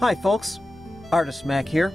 Hi, folks. Artist Mac here.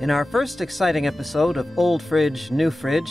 In our first exciting episode of Old Fridge, New Fridge,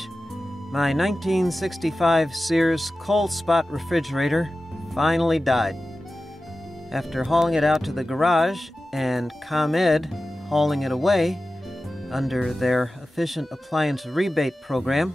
my 1965 Sears Coldspot refrigerator finally died. After hauling it out to the garage and ComEd hauling it away under their efficient appliance rebate program,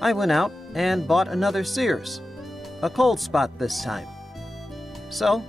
I went out and bought another Sears, a cold spot this time. So,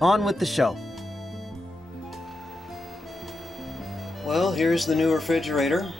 on with the show. Well, here's the new refrigerator.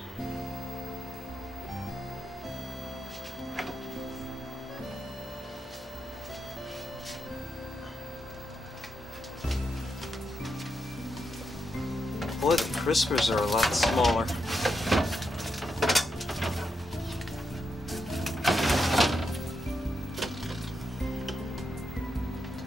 Boy, the crispers are a lot smaller.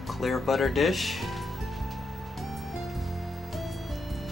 Clear butter dish.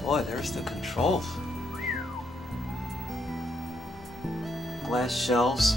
Boy, there's the controls. Glass shelves.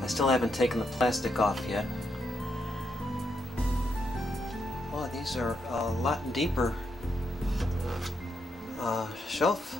I still haven't taken the plastic off yet. Oh, these are a lot deeper uh, shelf.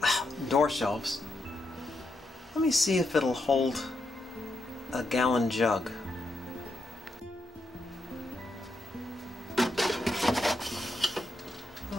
Door shelves. Let me see if it'll hold a gallon jug.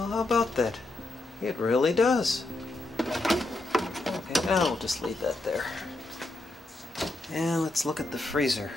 How about that? It really does. Okay, now we'll just leave that there. And let's look at the freezer.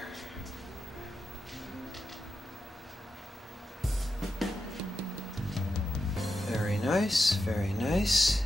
Very nice, very nice.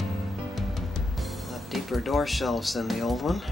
A lot deeper door shelves than the old one.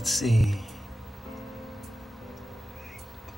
Let's see.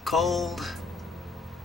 Cold,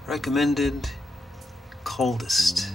recommended, coldest.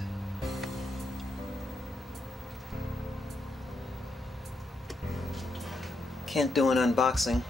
Can't do an unboxing.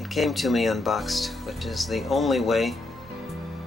It came to me unboxed, which is the only way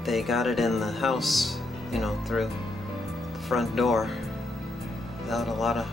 they got it in the house, you know, through the front door without a lot of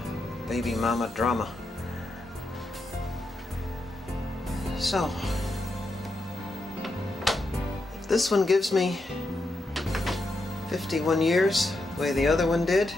baby mama drama. So, if this one gives me 51 years, the way the other one did,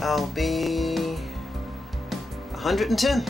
I'll be 110.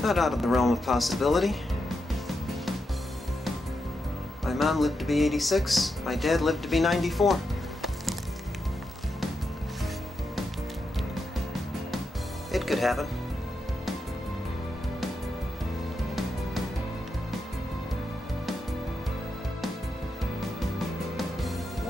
Not out of the realm of possibility. My mom lived to be 86, my dad lived to be 94. It could happen.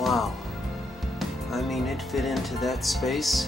Wow. I mean, it fit into that space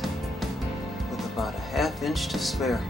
with about a half inch to spare.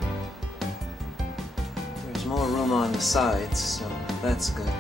There's more room on the sides, so that's good.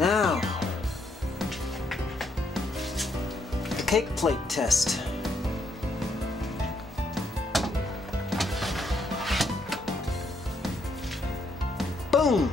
Now, the cake plate test. Boom!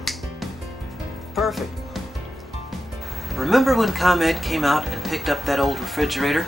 Remember when ComEd came out and picked up that old refrigerator?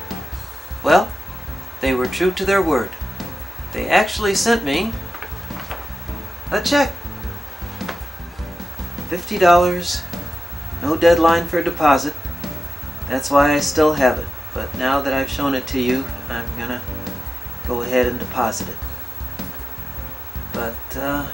Well, they were true to their word. They actually sent me a check. $50, no deadline for a deposit. That's why I still have it. But now that I've shown it to you, I'm gonna go ahead and deposit it. But, uh,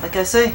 like I say,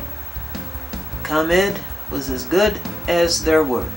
ComEd was as good as their word.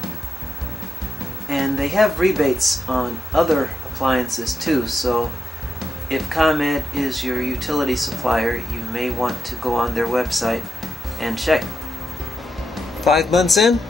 And they have rebates on other appliances too, so if ComEd is your utility supplier, you may want to go on their website and check. Five months in,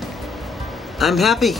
I'm happy.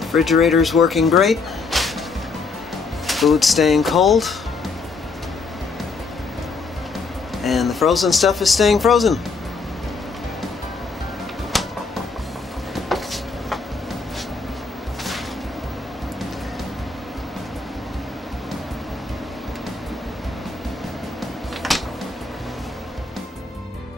Refrigerator's working great. Food's staying cold. And the frozen stuff is staying frozen.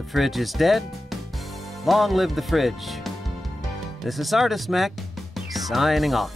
The fridge is dead. Long live the fridge. This is Artist Mac, signing off.